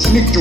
Sneak to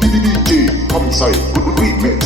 DJ Kamsai Remix.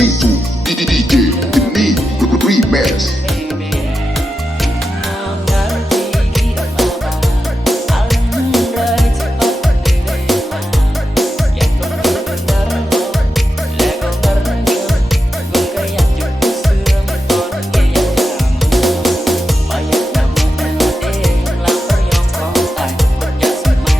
Mito DJ.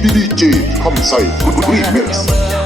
DJ Kamsai Remix.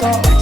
거.